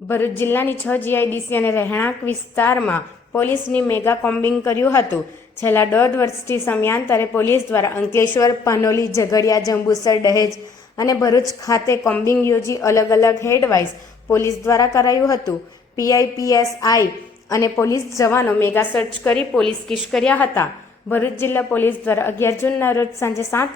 ભરૂચ જિલ્લાની છ જીઆઈડીસી અને રહેણાંક વિસ્તારમાં પોલીસની મેગા કોમ્બિંગ કર્યું હતું. છેલ્લા દોઢ વર્ષથી સમયાંતરે પોલીસ દ્વારા અંકલેશ્વર, પાનોલી, ઝઘડિયા, જંબુસર, દહેજ અને ભરૂચ ખાતે કોમ્બિંગ યોજી અલગ અલગ હેડવાઇઝ પોલીસ દ્વારા કરાયું હતું. પીઆઈપીએસઆઈ અને પોલીસ જવાનો મેગા સર્ચ કરી પોલીસ કિશ કર્યા હતા. ભરૂચ જિલ્લા પોલીસ દ્વારા અગિયાર જૂનના રોજ સાંજે સાત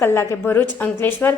કલાકે ભરૂચ, અંકલેશ્વર,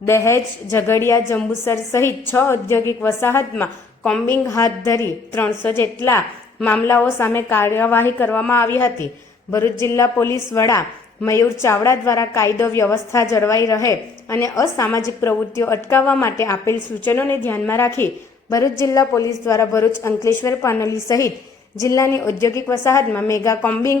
દહેજ, ઝઘડિયા, જંબુસર સહિત છ ઔદ્યોગિક વસાહતમાં કોમ્બિંગ હાથ ધરી ત્રણસો જેટલા મામલાઓ સામે કાર્યવાહી કરવામાં આવી હતી. ભરૂચ જિલ્લા પોલીસ વડા મયુર ચાવડા દ્વારા કાયદો વ્યવસ્થા જળવાઈ રહે અને અસામાજિક પ્રવૃત્તિઓ અટકાવવા માટે આપેલ સૂચનોને ધ્યાનમાં રાખી ભરૂચ જિલ્લા પોલીસ દ્વારા ભરૂચ અંકલેશ્વર પાનોલી સહિત જિલ્લાની ઔદ્યોગિક વસાહતમાં મેગા કોમ્બિંગ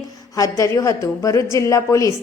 હાથ ધર્યું હતું. ભરૂચ જિલ્લા પોલીસ,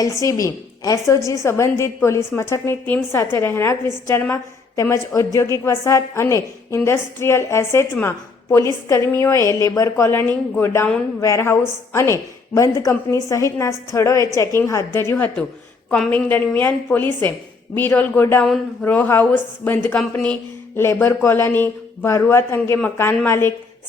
એલસીબી, એસઓજી સંબંધિત પોલીસ મથકની ટીમ સાથે રહેણાંક વિસ્તારમાં તેમજ ઔદ્યોગિક વસાહત અને ઇન્ડસ્ટ્રીયલ એસેટમાં પોલીસ કર્મીઓએ લેબર કોલોની, ગોડાઉન, વેરહાઉસ અને બંધ કંપની સહિતના સ્થળોએ ચેકિંગ હાથ ધર્યું હતું. કોમ્બિંગ દરમિયાન પોલીસે બીરોલ ગોડાઉન, રો હાઉસ, બંધ કંપની, લેબર કોલોની, ભારુઆત અંગે મકાન માલિક,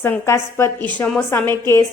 શંકાસ્પદ ઇસમો સામે case,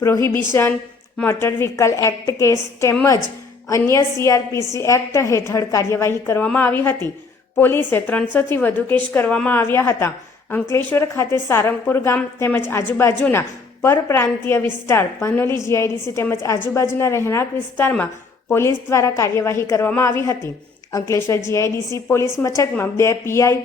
prohibition, motor vehicle act case તેમજ અન્ય સીઆરપીસી એક્ટ હેઠળ કાર્યવાહી કરવામાં આવી હતી. પોલીસે ત્રણસોથી વધુ કેસ કરવામાં આવ્યા હતા. અંકલેશ્વર ખાતે સારંગપુર ગામ તેમજ આજુબાજુના પરપ્રાંતીય વિસ્તાર પનોલી જીઆઈડીસી તેમજ આજુબાજુના રહેણાંક વિસ્તારમાં પોલીસ દ્વારા કાર્યવાહી કરવામાં આવી હતી. અંકલેશ્વર જીઆઈડીસી પોલીસ મથકમાં બે પીઆઈ,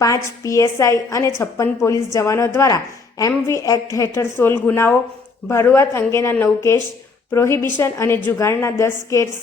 પાંચ પીએસઆઈ અને છપ્પન પોલીસ જવાનો દ્વારા એમવી એક્ટ હેઠળ સોળ ગુનાઓ, ભરૂઆત અંગેના નવ કેસ, પ્રોહિબિશન અને જુગારના દસ કેસ,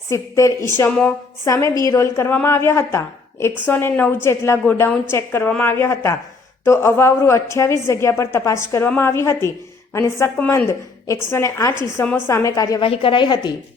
સિત્તેર ઈસમો સામે બી રોલ કરવામાં આવ્યા હતા. એકસો ને નવ જેટલા ગોડાઉન ચેક કરવામાં આવ્યા હતા. તો અવાવરું અઠ્યાવીસ જગ્યા પર તપાસ કરવામાં આવી હતી અને શકમંદ એકસો ને આઠ ઇસમો સામે કાર્યવાહી કરાઈ હતી.